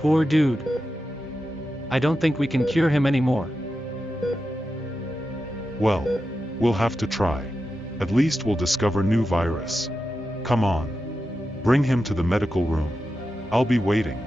Poor dude. I don't think we can cure him anymore. Well, we'll have to try. At least we'll discover new virus. Come on. Bring him to the medical room. I'll be waiting.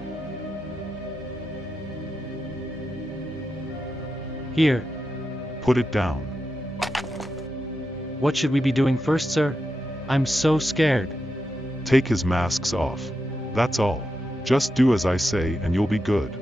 Here, Put it down. what should we be doing first, sir? I'm so scared. Take his masks off. That's all. Just do as I say and you'll be good.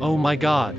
Oh my god.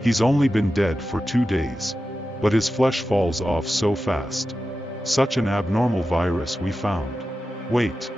He's only been dead for two days. But his flesh falls off so fast. Such an abnormal virus we found. Wait.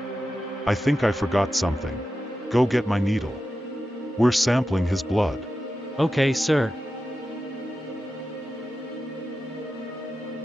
I think I forgot something. Go get my needle. We're sampling his blood. Okay, sir.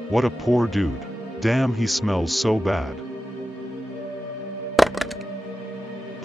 What a poor dude. Damn he smells so bad.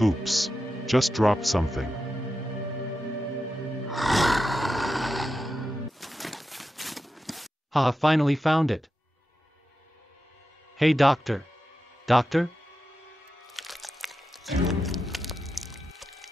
Oops. Just dropped something. Ha, finally found it. Hey, doctor. Doctor?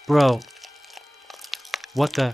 Bro. What the?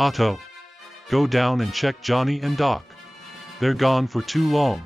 Otto. Go down and check Johnny and Doc. They're gone for too long.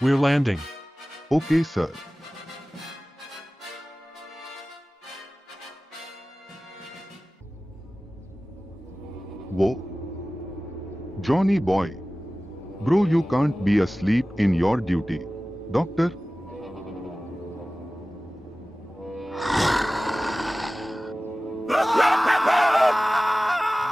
We're landing. Okay, sir. Whoa. Johnny boy. Bro, you can't be asleep in your duty. Doctor?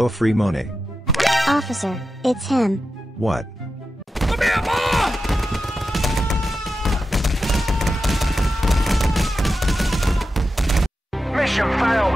Oh, free money. Officer, it's him. What? Mission failed.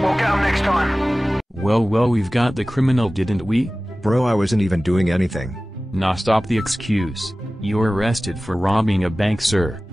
We'll get them next time. Well, well, we've got the criminal, didn't we? Bro, I wasn't even doing anything. Now stop the excuse. You're arrested for robbing a bank, sir.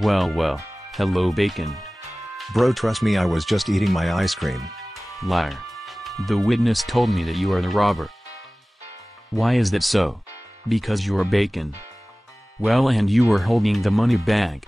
Well, well. Hello, bacon. Bro, trust me, I was just eating my ice cream. Liar. The witness told me that you are the robber. Why is that so? Because you're bacon. Well, and you were holding the money bag.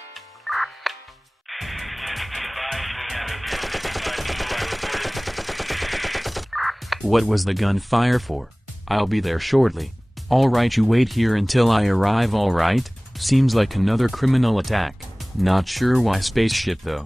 What was the gunfire for? I'll be there shortly. Alright, you wait here until I arrive, alright? Seems like another criminal attack. Not sure why spaceship though.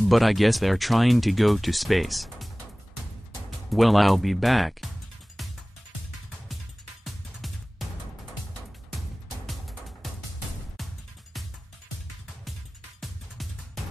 But I guess they're trying to go to space. Well, I'll be back.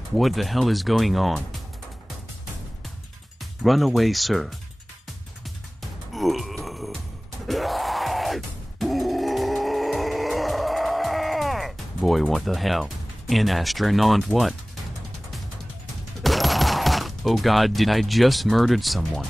What the hell is going on? Run away, sir. Boy, what the hell? An astronaut what? Oh god, did I just murdered someone?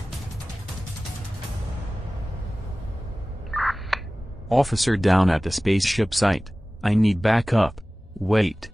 Officer down at the spaceship site. I need backup. Wait.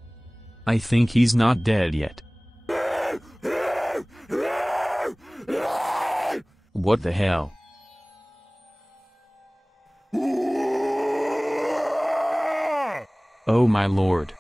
I think he's not dead yet. What the hell? Oh my lord.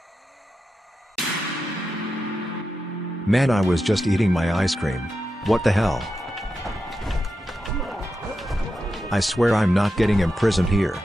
Man, I was just eating my ice cream. What the hell? I swear I'm not getting imprisoned here.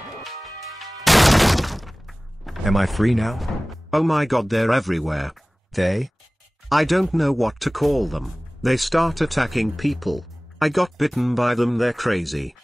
Am I free now? Oh my god, they're everywhere. They? I don't know what to call them. They start attacking people. I got bitten by them, they're crazy.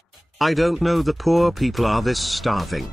I don't know the poor people are this starving.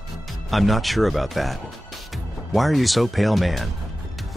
I'm not sure about that. Why are you so pale, man?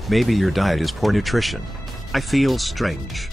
Maybe your diet is poor nutrition. I feel strange.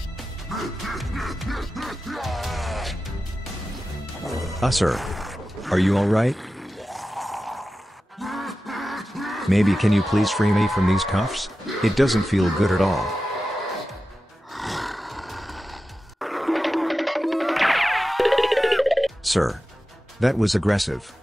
Ah, sir Are you alright? Maybe can you please free me from these cuffs? It doesn't feel good at all. Sir. That was aggressive.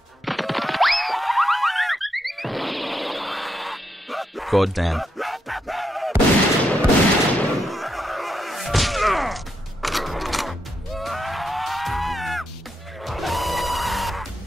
God damn.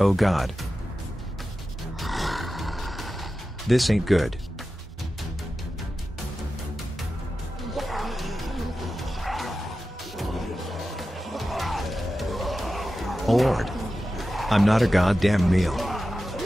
Oh god. This ain't good. Oh lord. I'm not a goddamn meal.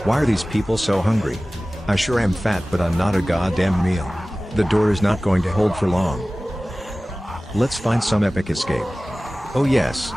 Why are these people so hungry? I sure am fat but I'm not a goddamn meal. The door is not going to hold for long. Let's find some epic escape. Oh yes.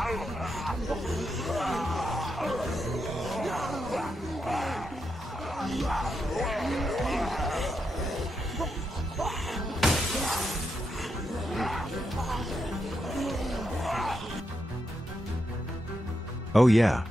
Oh yeah.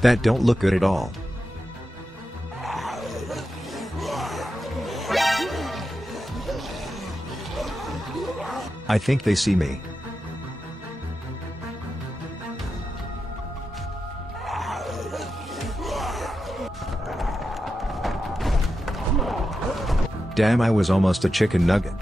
That don't look good at all. I think they see me. Damn I was almost a chicken nugget.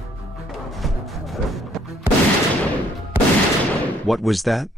What was that?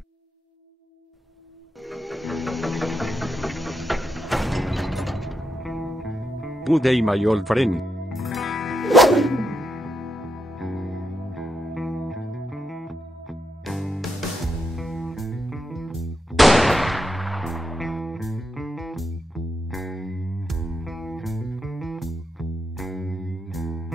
Good day my old friend.